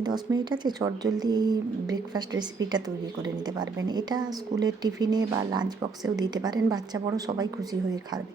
দশ মিনিট আছে, চটজলদি এই ব্রেকফাস্ট রেসিপিটা তৈরি করে নিতে পারবেন। এটা স্কুলের টিফিনে বা লাঞ্চ বক্সেও দিতে পারেন, বাচ্চা বড় সবাই খুশি হয়ে খাবে।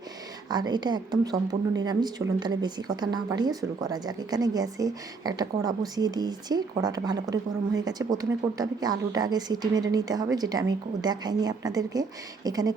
আর এটা একদম সম্পূর্ণ নিরামিষ, চলুন তাহলে বেশি কথা না বাড়িয়ে শুরু করা যাক। এখানে গ্যাসে একটা কড়া বসিয়ে দিয়েছি, কড়াটা ভালো করে গরম হয়ে গেছে। প্রথমে করতে হবে কি, আলুটা আগে সিটি মেরে নিতে হবে, যেটা আমি দেখাইনি আপনাদেরকে। এখানে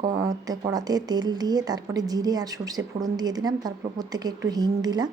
কড়াতে তেল দিয়ে, তারপরে জিরে আর সর্ষে ফোড়ন দিয়ে দিলাম, তারপর থেকে একটু হিং দিলাম।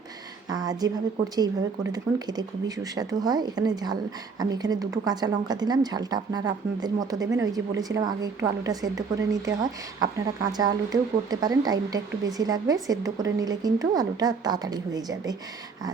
আর যেভাবে করছি, এইভাবে করে দেখুন, খেতে খুবই সুস্বাদু হয়। এখানে ঝাল, আমি এখানে দুটো কাঁচা লঙ্কা দিলাম, ঝালটা আপনারা আপনাদের মতো দেবেন। ওই যে বলেছিলাম, আগে একটু আলুটা সেদ্ধ করে নিতে হয়। আপনারা কাঁচা আলুতেও করতে পারেন, টাইমটা একটু বেশি লাগবে, সেদ্ধ করে নিলে কিন্তু আলুটা তাড়াতাড়ি হয়ে যাবে।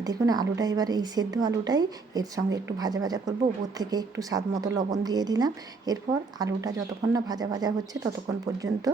দেখুন, আলুটা এবার এই সেদ্ধ আলুটাই, এর সঙ্গে একটু ভাজা ভাজা করব, উপর থেকে একটু স্বাদ মতো লবণ দিয়ে দিলাম। এরপর আলুটা যতক্ষণ না ভাজা ভাজা হচ্ছে, ততক্ষণ পর্যন্ত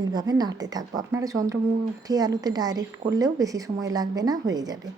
এইভাবে নাড়তে থাকব। আপনারা চন্দ্রমুখী আলুতে ডাইরেক্ট করলেও বেশি সময় লাগবে না, হয়ে যাবে।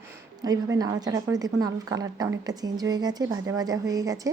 এইভাবে নাড়াচাড়া করে দেখুন আলুর কালারটা অনেকটা চেঞ্জ হয়ে গেছে, ভাজা ভাজা হয়ে গেছে।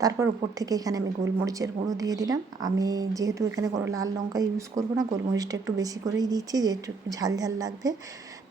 তারপর উপর থেকে এখানে আমি গোলমরিচের গুঁড়ো দিয়ে দিলাম। আমি যেহেতু এখানে কোনো লাল লঙ্কা ইউজ করব না, গোলমরিচটা একটু বেশি করেই দিচ্ছি যেহেতু একটু ঝাল ঝাল লাগবে।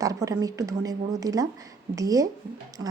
তারপর আমি একটু ধনে গুঁড়ো দিলাম, দিয়ে,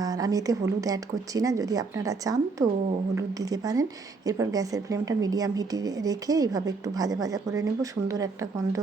আর আমি এতে হলুদ অ্যাড করছি না, যদি আপনারা চান তো হলুদ দিতে পারেন। এরপর গ্যাসের ফ্লেমটা মিডিয়াম হিটে রেখে এইভাবে একটু ভাজা ভাজা করে নেব, সুন্দর একটা গন্ধ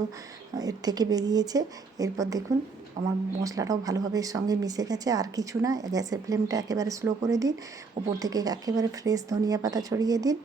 এর থেকে বেরিয়েছে। এরপর দেখুন আমার মশলাটাও ভালোভাবে এর সঙ্গে মিশে গেছে, আর কিছু না। গ্যাসের ফ্লেমটা একেবারে স্লো করে দিন। উপর থেকে একেবারে ফ্রেশ ধনিয়া পাতা ছড়িয়ে দিন।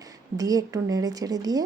দিয়ে একটু নেড়ে চেড়ে দিয়ে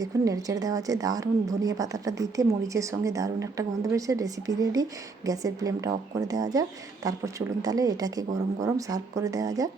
দেখুন নেড়ে চেড়ে দেওয়া আছে। দারুণ ধনিয়া পাতাটা দিতে, মরিচের সঙ্গে দারুণ একটা গন্ধ বেরোচ্ছে। রেসিপি রেডি গ্যাসের ফ্লেমটা অফ করে দেওয়া যাক। তারপর চলুন তাহলে এটাকে গরম গরম সার্ভ করে দেওয়া যাক।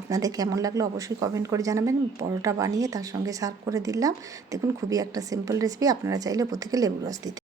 আপনাদের কেমন লাগল অবশ্যই কমেন্ট করে জানাবেন। পরোটা বানিয়ে তার সঙ্গে সার্ভ করে দিলাম। দেখুন খুবই একটা সিম্পল রেসিপি আপনারা চাইলে প্রত্যেকে লেবু রস দিতে